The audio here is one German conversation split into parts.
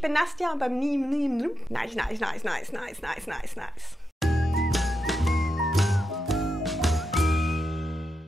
Ich bin Nastja und beim Niem, Niem, Nice, nice, nice, nice, nice, nice, nice, nice.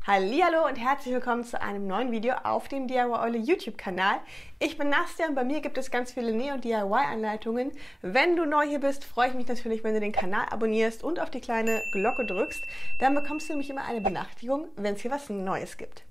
Hallo und herzlich willkommen zu einem neuen Video auf dem DIY Eule YouTube Kanal. Ich bin Nastja und bei mir gibt es ganz viele Näh- und DIY Anleitungen. Wenn du neu hier bist, freue ich mich natürlich, wenn du den Kanal abonnierst und auf die kleine Glocke drückst. Dann bekommst du nämlich immer eine Benachrichtigung, wenn es hier was Neues gibt.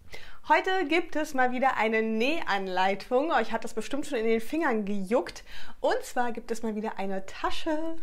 Heute gibt es mal wieder eine Nähanleitung. Euch hat das bestimmt schon in den Fingern gejuckt. Und zwar gibt es mal wieder eine Tasche.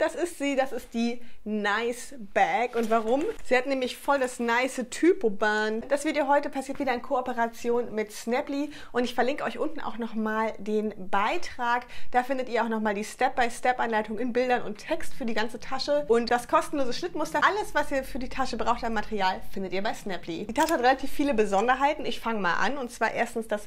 Das ist sie, das ist die Nice Bag. Und warum? Sie hat nämlich voll das nice Typoband. Das Video heute passiert wieder in Kooperation mit Snaply. Und ich verlinke euch unten auch nochmal den Beitrag. Da findet ihr auch nochmal die Step-by-Step-Anleitung in Bildern und Text für die ganze Tasche. Und das kostenlose Schnittmuster. Alles, was ihr für die Tasche braucht an Material, findet ihr bei Snaply. Die Tasche hat relativ viele Besonderheiten. Besonderheiten. Ich fange mal an und zwar erstens das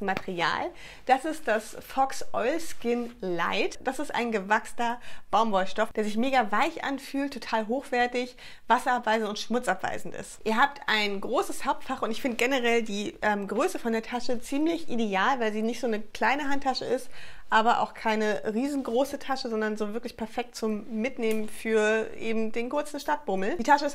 Material. Das ist das Fox Oilskin Light. Das ist ein gewachster Baumwollstoff, der sich mega weich anfühlt, total hochwertig, wasserabweisend und schmutzabweisend ist. Ihr habt ein großes Hauptfach und ich finde generell die ähm, Größe von der Tasche ziemlich ideal, weil sie nicht so eine kleine Handtasche ist, aber auch keine riesengroße Tasche, sondern so wirklich perfekt zum Mitnehmen für eben den kurzen Stadtbummel. Die Tasche ist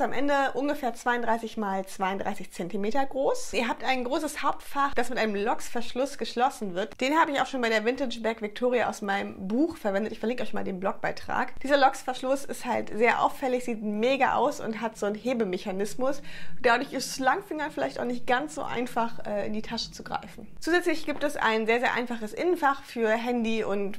am Ende ungefähr 32 mal 32 cm groß. Ihr habt ein großes Hauptfach, das mit einem Loksverschluss geschlossen wird. Den habe ich auch schon bei der Vintage Bag Victoria aus meinem Buch verwendet. Ich verlinke euch mal den Blogbeitrag. Dieser Loksverschluss ist halt sehr auffällig, sieht mega aus und hat so einen Hebemechanismus. Dadurch ist Langfinger vielleicht auch nicht ganz so einfach äh, in die Tasche zu greifen. Zusätzlich gibt es ein sehr, sehr einfaches Innenfach für Handy Handy und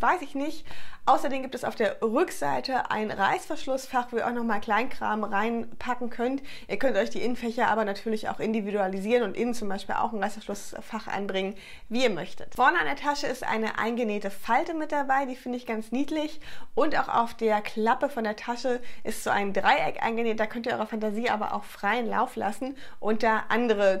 weiß ich nicht. Außerdem gibt es auf der Rückseite ein Reißverschlussfach, wo ihr auch nochmal Kleinkram reinpacken könnt. Ihr könnt euch die Innenfächer aber natürlich auch individualisieren und innen zum Beispiel auch ein Reißverschlussfach anbringen, wie ihr möchtet. Vorne an der Tasche ist eine eingenähte Falte mit dabei, die finde ich ganz niedlich. Und auch auf der Klappe von der Tasche ist so ein Dreieck eingenäht. Da könnt ihr eurer Fantasie aber auch freien Lauf lassen und da andere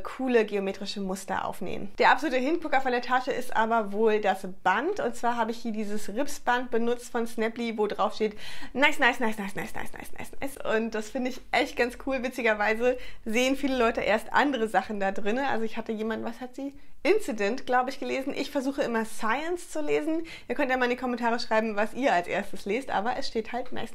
coole geometrische Muster aufnehmen. Der absolute Hingucker von der Tasche ist aber wohl das Band. Und zwar habe ich hier dieses Ripsband benutzt von Snaply, wo drauf steht nice, nice, nice, nice, nice, nice, nice, nice, nice. Und das finde ich echt ganz cool. Witzigerweise sehen viele Leute erst andere Sachen da drin. Also ich hatte jemand, was hat sie? Incident, glaube ich, gelesen. Ich versuche immer Science zu lesen. Ihr könnt ja mal in die Kommentare schreiben, was ihr als erstes lest, aber es steht halt nice,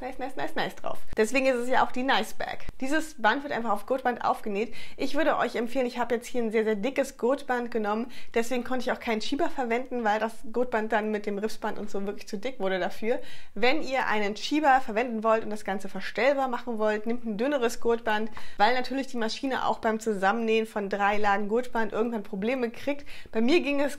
nice, nice, nice, nice drauf. Deswegen ist es ja auch die Nice Bag. Dieses Band wird einfach auf Gurtband aufgenäht. Ich würde euch empfehlen, ich habe jetzt hier ein sehr, sehr dickes Gurtband genommen. Deswegen konnte ich auch keinen Schieber verwenden, weil das Gurtband dann mit dem Ripsband und so wirklich zu dick wurde dafür. Wenn ihr einen Schieber verwenden wollt und das Ganze verstellbar machen wollt, nehmt ein dünneres Gurtband, weil natürlich die Maschine auch beim Zusammennähen von drei Lagen Gurtband irgendwann Probleme kriegt kriegt. Bei mir ging es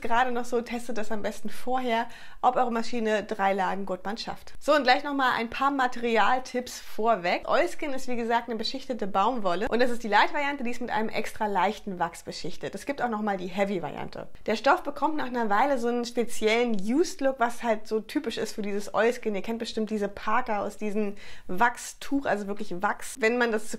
gerade noch so, testet das am besten vorher, ob eure Maschine drei Lagen Gurtband schafft. So, und gleich nochmal ein paar Materialtipps vorweg. Oilskin ist wie gesagt eine beschichtete Baumwolle und das ist die Light-Variante, die ist mit einem extra leichten Wachs beschichtet. Es gibt auch nochmal die Heavy-Variante. Der Stoff bekommt nach einer Weile so einen speziellen Used-Look, was halt so typisch ist für dieses Oilskin. Ihr kennt bestimmt diese Parker aus diesem Wachstuch, also wirklich Wachs. Wenn man das so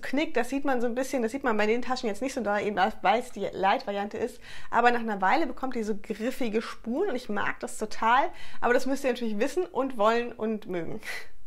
knickt, das sieht man so ein bisschen, das sieht man bei den Taschen jetzt nicht so da, eben weil es die Light-Variante ist, aber nach einer Weile bekommt ihr so griffige Spuren und ich mag das total. Aber das müsst ihr natürlich wissen und wollen und mögen.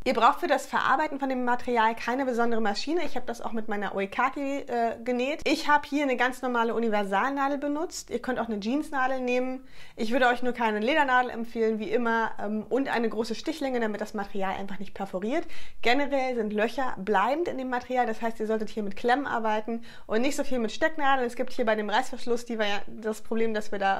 Ihr braucht für das Verarbeiten von dem Material keine besondere Maschine. Ich habe das auch mit meiner Oikaki äh, genäht. Ich habe hier eine ganz normale Universalnadel benutzt. Ihr könnt auch eine Jeansnadel nehmen. Ich würde euch nur keine Ledernadel empfehlen, wie immer, ähm, und eine große Stichlänge, damit das Material einfach nicht perforiert. Generell sind Löcher bleibend in dem Material. Das heißt, ihr solltet hier mit Klemmen arbeiten und nicht so viel mit Stecknadeln. Es gibt hier bei dem Reißverschluss die das Problem, dass wir da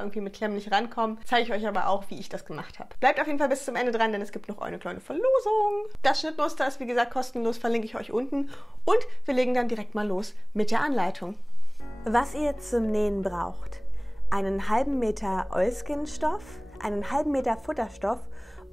irgendwie mit Klemmen nicht rankommen. Zeige ich euch aber auch, wie ich das gemacht habe. Bleibt auf jeden Fall bis zum Ende dran, denn es gibt noch eine kleine Verlosung. Das Schnittmuster ist wie gesagt kostenlos, verlinke ich euch unten. Und wir legen dann direkt mal los mit der Anleitung. Was ihr zum Nähen braucht. Einen halben Meter Oilskin-Stoff, einen halben Meter Futterstoff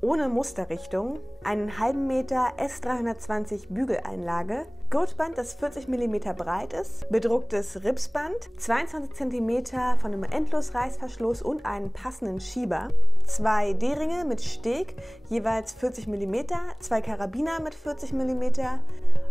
ohne Musterrichtung, einen halben Meter S320 Bügeleinlage, Gurtband, das 40 mm breit ist, bedrucktes Ripsband, 22 cm von einem Endlosreißverschluss und einen passenden Schieber, zwei D-Ringe mit Steg, jeweils 40 mm, zwei Karabiner mit 40 mm,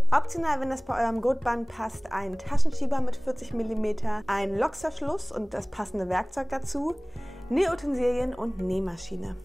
Optional, wenn das bei eurem Gurtband passt, ein Taschenschieber mit 40 mm, ein Loksverschluss und das passende Werkzeug dazu, Nähutensilien und Nähmaschine.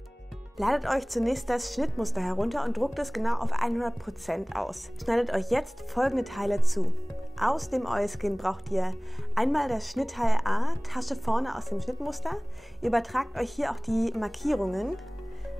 Ladet euch zunächst das Schnittmuster herunter und druckt es genau auf 100% aus. Schneidet euch jetzt folgende Teile zu. Aus dem Oilskin braucht ihr einmal das Schnittteil A, Tasche vorne aus dem Schnittmuster. Übertragt euch hier auch die Markierungen.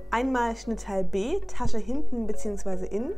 einmal Schnittteil B, Tasche hinten bzw. innen,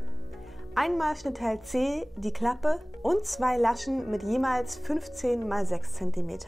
einmal Schnittteil C, die Klappe und zwei Laschen mit jemals 15 x 6 cm.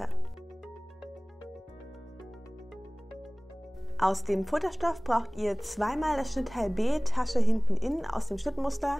Aus dem Futterstoff braucht ihr zweimal das Schnittteil B Tasche hinten innen aus dem Schnittmuster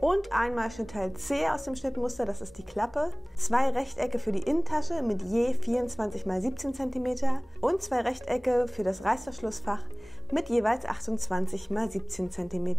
und einmal Schnittteil C aus dem Schnittmuster, das ist die Klappe, zwei Rechtecke für die Innentasche mit je 24 x 17 cm und zwei Rechtecke für das Reißverschlussfach mit jeweils 28 x 17 cm.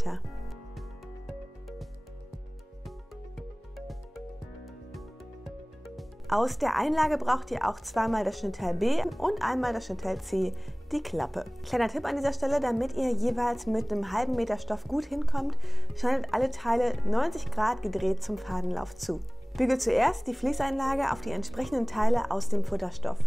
Aus der Einlage braucht ihr auch zweimal das Schnittteil B und einmal das Schnittteil C, die Klappe. Kleiner Tipp an dieser Stelle, damit ihr jeweils mit einem halben Meter Stoff gut hinkommt, schneidet alle Teile 90 Grad gedreht zum Fadenlauf zu. Bügelt zuerst die Fließeinlage auf die entsprechenden Teile aus dem Futterstoff.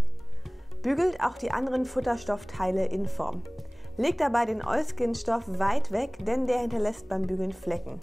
Bügelt auch die anderen Futterstoffteile in Form. Legt dabei den Oilskin-Stoff weit weg, denn der hinterlässt beim Bügeln Flecken.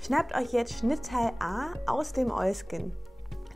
Schnappt euch jetzt Schnittteil A aus dem Oilskin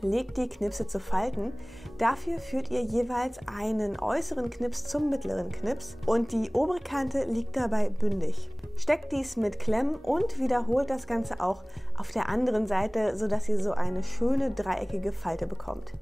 legt die Knipse zu Falten. Dafür führt ihr jeweils einen äußeren Knips zum mittleren Knips und die obere Kante liegt dabei bündig. Steckt dies mit Klemmen und wiederholt das Ganze auch auf der anderen Seite, sodass ihr so eine schöne dreieckige Falte bekommt.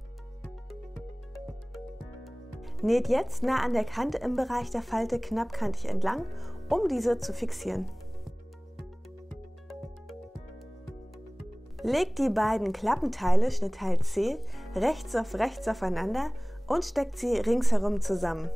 Näht jetzt nah an der Kante im Bereich der Falte knappkantig entlang, um diese zu fixieren. Legt die beiden Klappenteile, Schnittteil C, rechts auf rechts aufeinander und steckt sie ringsherum zusammen.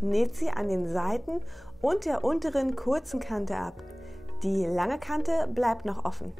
Näht sie an den Seiten und der unteren kurzen Kante ab. Die lange Kante bleibt noch offen.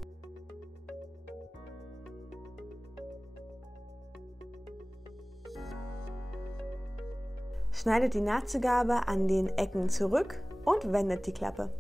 Schneidet die Nahtzugabe an den Ecken zurück und wendet die Klappe.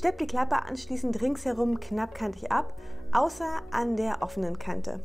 Steppt die Klappe anschließend ringsherum knappkantig ab, außer an der offenen Kante.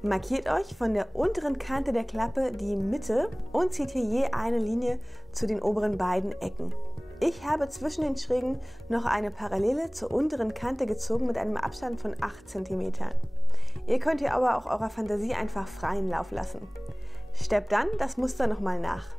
Markiert euch von der unteren Kante der Klappe die Mitte und zieht hier je eine Linie zu den oberen beiden Ecken. Ich habe zwischen den Schrägen noch eine Parallele zur unteren Kante gezogen mit einem Abstand von 8 cm. Ihr könnt hier aber auch eurer Fantasie einfach freien Lauf lassen. Steppt dann das Muster nochmal nach.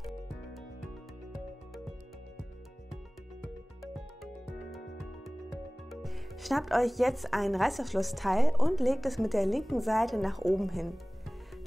Schnappt euch jetzt ein Reißverschlussteil und legt es mit der linken Seite nach oben hin.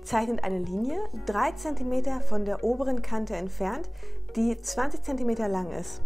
Zeichnet eine Linie 3 cm von der oberen Kante entfernt, die 20 cm lang ist.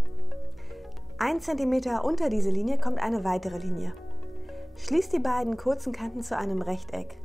1 cm unter diese Linie kommt eine weitere Linie. Schließt die beiden kurzen Kanten zu einem Rechteck.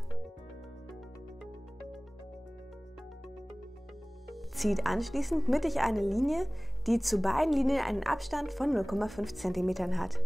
Zieht anschließend mittig eine Linie, die zu beiden Linien einen Abstand von 0,5 cm hat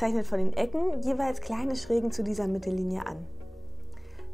zeichnet von den Ecken jeweils kleine Schrägen zu dieser Mittellinie an.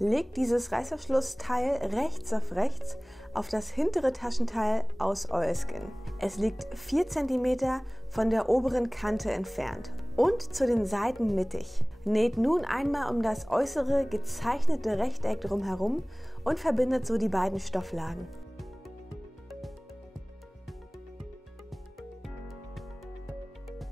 Legt dieses Reißverschlussteil rechts auf rechts auf das hintere Taschenteil aus Oilskin. Es liegt 4 cm von der oberen Kante entfernt und zu den Seiten mittig. Näht nun einmal um das äußere gezeichnete Rechteck drumherum und verbindet so die beiden Stofflagen.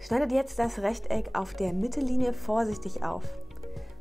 Schneidet jetzt das Rechteck auf der Mittellinie vorsichtig auf.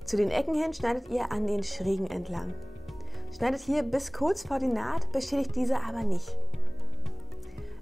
Zu den Ecken hin schneidet ihr an den Schrägen entlang. Schneidet hier bis kurz vor die Naht, beschädigt diese aber nicht.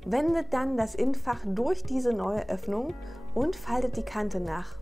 Wendet dann das Innenfach durch diese neue Öffnung und faltet die Kante nach.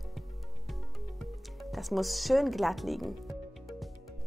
Das muss schön glatt liegen.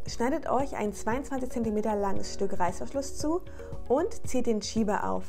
Schneidet euch ein 22 cm langes Stück Reißverschluss zu und zieht den Schieber auf.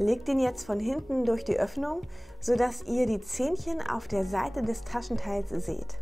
Legt ihn jetzt von hinten durch die Öffnung, sodass ihr die Zähnchen auf der Seite des Taschenteils seht.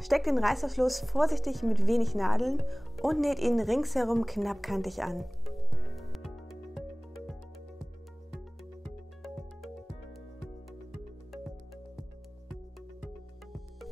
Steckt den Reißverschluss vorsichtig mit wenig Nadeln und näht ihn ringsherum knappkantig an.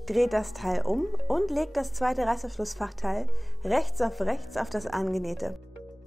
Dreht das Teil um und legt das zweite Reißverschlussfachteil rechts auf rechts auf das angenähte.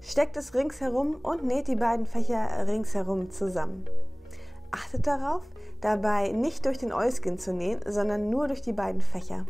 Steckt es ringsherum und näht die beiden Fächer ringsherum zusammen. Achtet darauf, dabei nicht durch den Oilskin zu nähen, sondern nur durch die beiden Fächer.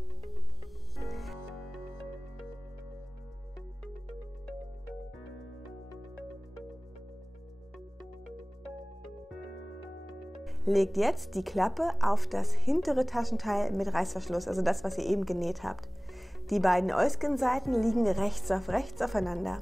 Legt jetzt die Klappe auf das hintere Taschenteil mit Reißverschluss, also das, was ihr eben genäht habt. Die beiden Euskin-Seiten liegen rechts auf rechts aufeinander.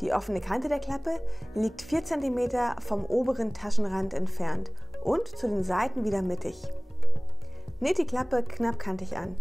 Die offene Kante der Klappe liegt 4 cm vom oberen Taschenrand entfernt und zu den Seiten wieder mittig. Näht die Klappe knappkantig an.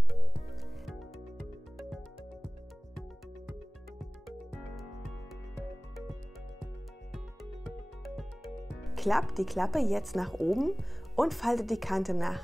Klappt die Klappe jetzt nach oben und faltet die Kante nach.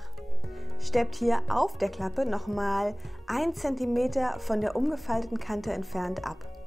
Steppt hier auf der Klappe nochmal 1 cm von der umgefalteten Kante entfernt ab.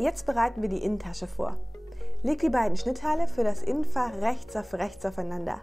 Jetzt bereiten wir die Innentasche vor. Legt die beiden Schnittteile für das Innenfach rechts auf rechts aufeinander.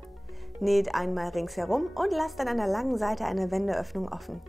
Näht einmal ringsherum und lasst an einer langen Seite eine Wendeöffnung offen.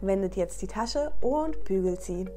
Wendet jetzt die Tasche und bügelt sie.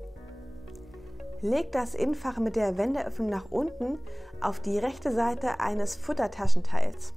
Legt das Innenfach mit der Wendeöffnung nach unten auf die rechte Seite eines Futtertaschenteils.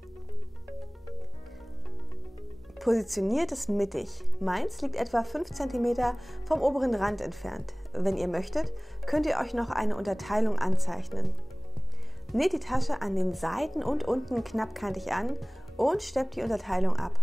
Positioniert es mittig. Meins liegt etwa 5 cm vom oberen Rand entfernt. Wenn ihr möchtet, könnt ihr euch noch eine Unterteilung anzeichnen. Näht die Tasche an den Seiten und unten knappkantig an und steppt die Unterteilung ab.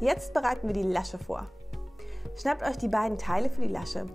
Jetzt bereiten wir die Lasche vor. Schnappt euch die beiden Teile für die Lasche.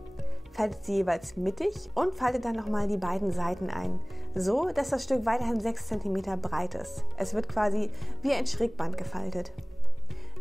Faltet sie jeweils mittig und faltet dann nochmal die beiden Seiten ein, so dass das Stück weiterhin 6 cm breit ist. Es wird quasi wie ein Schrägband gefaltet.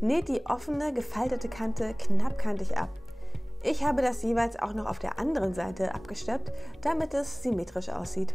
Näht die offene, gefaltete Kante knappkantig ab. Ich habe das jeweils auch noch auf der anderen Seite abgesteppt, damit es symmetrisch aussieht.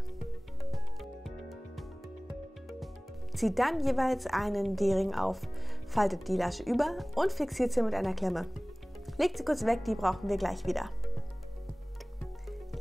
Zieht dann jeweils einen D-Ring auf, faltet die Lasche über und fixiert sie mit einer Klemme. Legt sie kurz weg, die brauchen wir gleich wieder.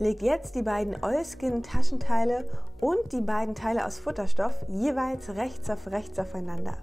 Legt jetzt die beiden Oilskin Taschenteile und die beiden Teile aus Futterstoff jeweils rechts auf rechts aufeinander.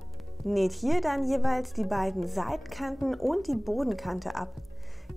Näht hier dann jeweils die beiden Seitenkanten und die Bodenkante ab.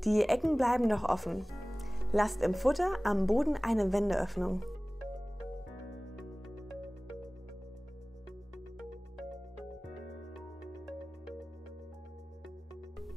Die Ecken bleiben noch offen. Lasst im Futter am Boden eine Wendeöffnung.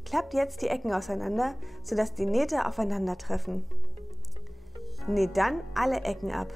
Klappt jetzt die Ecken auseinander, sodass die Nähte aufeinandertreffen. Näht dann alle Ecken ab.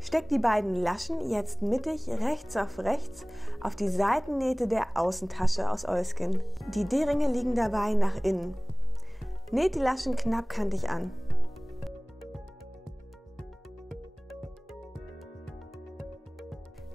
Steckt die beiden Laschen jetzt mittig rechts auf rechts auf die Seitennähte der Außentasche aus Euskin. Die D-Ringe liegen dabei nach innen. Näht die Laschen knappkantig an.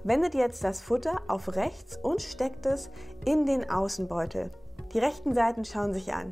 Wendet jetzt das Futter auf rechts und steckt es in den Außenbeutel. Die rechten Seiten schauen sich an.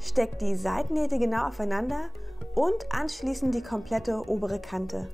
Steckt die Seitennähte genau aufeinander und anschließend die komplette obere Kante.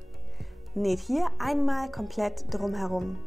Näht hier einmal komplett drumherum.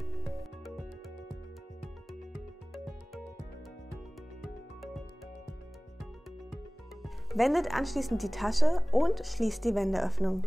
Wendet anschließend die Tasche und schließt die Wendeöffnung.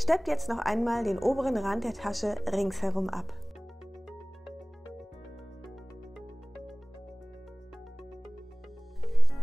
Steppt jetzt noch einmal den oberen Rand der Tasche ringsherum ab.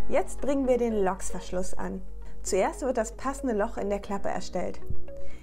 Jetzt bringen wir den Loksverschluss an. Zuerst wird das passende Loch in der Klappe erstellt.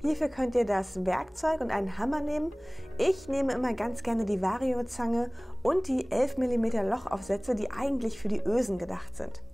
Hierfür könnt ihr das Werkzeug und einen Hammer nehmen. Ich nehme immer ganz gerne die Vario-Zange und die 11 mm Lochaufsätze, die eigentlich für die Ösen gedacht sind.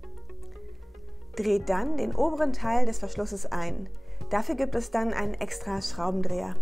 Dreht dann den oberen Teil des Verschlusses ein. Dafür gibt es dann einen extra Schraubendreher.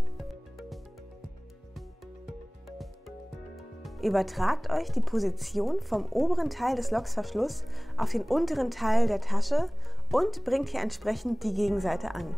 Übertragt euch die Position vom oberen Teil des Loksverschlusses auf den unteren Teil der Tasche und bringt hier entsprechend die Gegenseite an.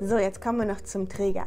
So, jetzt kommen wir noch zum Träger.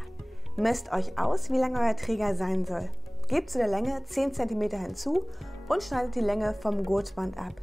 Messt euch aus, wie lang euer Träger sein soll. Gebt zu der Länge 10 cm hinzu und schneidet die Länge vom Gurtband ab.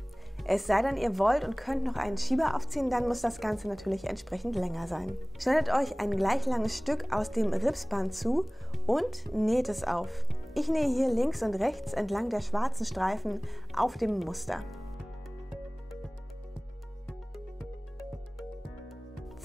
Es sei denn, ihr wollt und könnt noch einen Schieber aufziehen, dann muss das Ganze natürlich entsprechend länger sein. Schneidet euch ein gleich langes Stück aus dem Ripsband zu und näht es auf. Ich nähe hier links und rechts entlang der schwarzen Streifen auf dem Muster.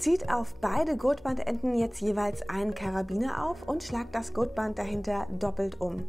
Zieht auf beide Gurtbandenden jetzt jeweils einen Karabiner auf und schlagt das Gurtband dahinter doppelt um.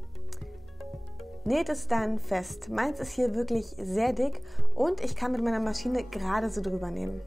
Näht es dann fest. Meins ist hier wirklich sehr dick und ich kann mit meiner Maschine gerade so drüber nehmen.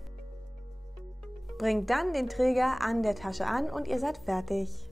Bringt dann den Träger an der Tasche an und ihr seid fertig.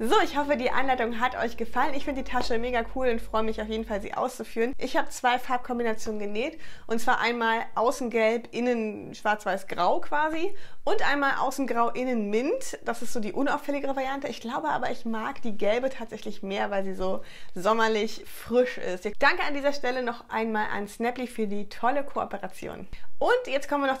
So, ich hoffe, die Anleitung hat euch gefallen. Ich finde die Tasche mega cool und freue mich auf jeden Fall, sie auszuführen. Ich habe zwei Farbkombinationen genäht. Und zwar einmal außengelb, innen schwarz-weiß-grau quasi. Und einmal außengrau, innen mint. Das ist so die unauffälligere Variante. Ich glaube aber, ich mag die gelbe tatsächlich mehr, weil sie so sommerlich frisch ist. Danke an dieser Stelle noch einmal an Snaply für die tolle Kooperation. Und jetzt kommen wir noch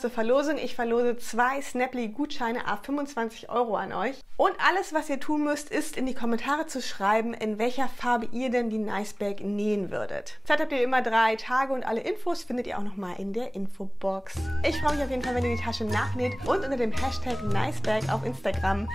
zur Verlosung. Ich verlose zwei Snaply-Gutscheine a 25 Euro an euch. Und alles, was ihr tun müsst, ist in die Kommentare zu schreiben, in welcher Farbe ihr denn die Nicebag nähen würdet. Zeit habt ihr immer drei Tage und alle Infos findet ihr auch nochmal in der Infobox. Ich freue mich auf jeden Fall, wenn ihr die Tasche nachnäht und unter dem Hashtag Nicebag auf Instagram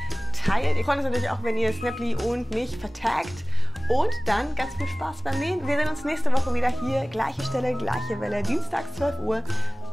teilt. Ihr freut uns natürlich auch, wenn ihr Snaply und mich vertagt. Und dann ganz viel Spaß beim Nähen. Wir sehen uns nächste Woche wieder hier. Gleiche Stelle, gleiche Welle. Dienstag 12 Uhr.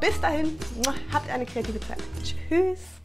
Bis dahin, habt eine kreative Zeit. Tschüss.